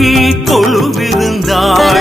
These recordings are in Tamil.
விளக்கி கொழுவிருந்தாள்.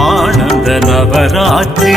ஆனந்த நவராத்திரி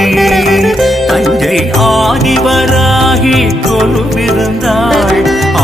தஞ்சை ஆதிவராகி கொழுவிருந்தாள்.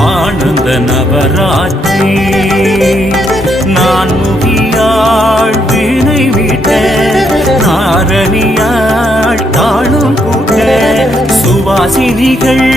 ஆனந்த நவராத்திரி நான் முகியாள் வீணை விட்ட நாரணியாள் தாழும் கூட்ட சுவாசினிகள்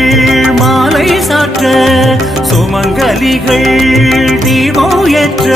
மாலை சாற்ற சுமங்கலிகள் தீபம் ஏற்ற.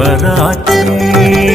நவராத்திரி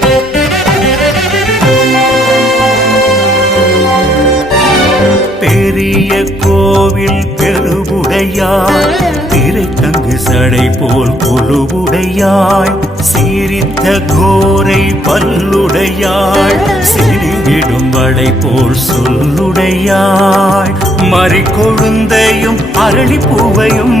பெரிய கோவில் பெருவுடையாய். திரைத்தங்கு சடை போல் கொலுவுடையாய் சீரித்த கோரை பல்லுடையாள் சிறிவிடும் வடை போல் சொல்லுடையாள் மறி கொழுந்தையும் அரளி பூவையும்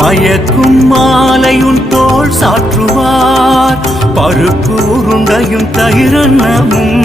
மயக்கும் மாலையும் தோல் சாற்றுவார். பருப்பு உருண்டையும் தயிரன்னமும்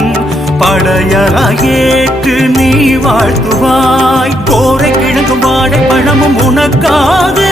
படையலாயேற்று நீ வாழ்த்துவார். வாழைப்பழமும் உனக்காது.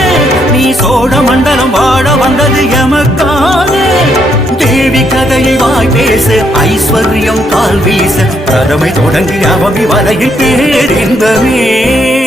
நீ சோழ மண்டலம் வாழ வந்தது எமக்காது. தேவி கதையை வாய் பேச ஐஸ்வர்யம் கால் வீச. பிரதமை தொடங்கி அவமி வரையில் பேரின்பமே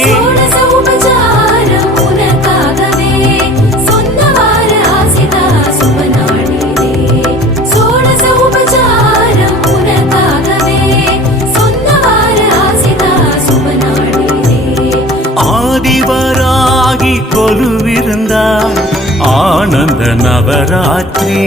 ஆதிவராகி கொலுவிருந்தார் ஆனந்த நவராத்திரி.